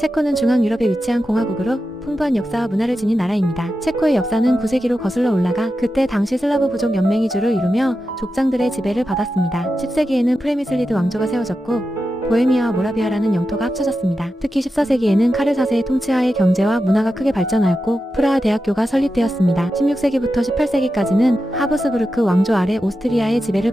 체코는 중앙 유럽에 위치한 공화국으로 풍부한 역사와 문화를 지닌 나라입니다. 체코의 역사는 9세기로 거슬러 올라가 그때 당시 슬라브 부족 연맹이 주를 이루며 족장들의 지배를 받았습니다. 10세기에는 프레미슬리드 왕조가 세워졌고 보헤미아와 모라비아라는 영토가 합쳐졌습니다. 특히 14세기에는 카를 4세의 통치하에 경제와 문화가 크게 발전하였고 프라하 대학교가 설립되었습니다. 16세기부터 18세기까지는 하브스부르크 왕조 아래 오스트리아의 지배를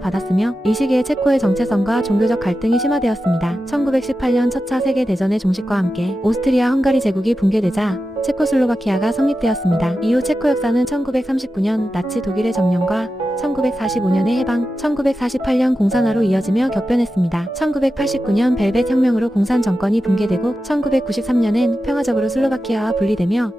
받았으며 이 시기에 체코의 정체성과 종교적 갈등이 심화되었습니다. 1918년 첫차 세계대전의 종식과 함께 오스트리아 헝가리 제국이 붕괴되자 체코슬로바키아가 성립되었습니다. 이후 체코 역사는 1939년 나치 독일의 점령과 1945년의 해방, 1948년 공산화로 이어지며 격변했습니다. 1989년 벨벳 혁명으로 공산 정권이 붕괴되고 1993년엔 평화적으로 슬로바키아와 분리되며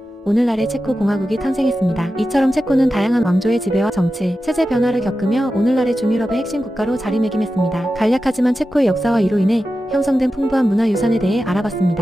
오늘날의 체코 공화국이 탄생했습니다. 이처럼 체코는 다양한 왕조의 지배와 정치, 체제 변화를 겪으며 오늘날의 중유럽의 핵심 국가로 자리매김했습니다. 간략하지만 체코의 역사와 이로 인해 형성된 풍부한 문화유산에 대해 알아봤습니다.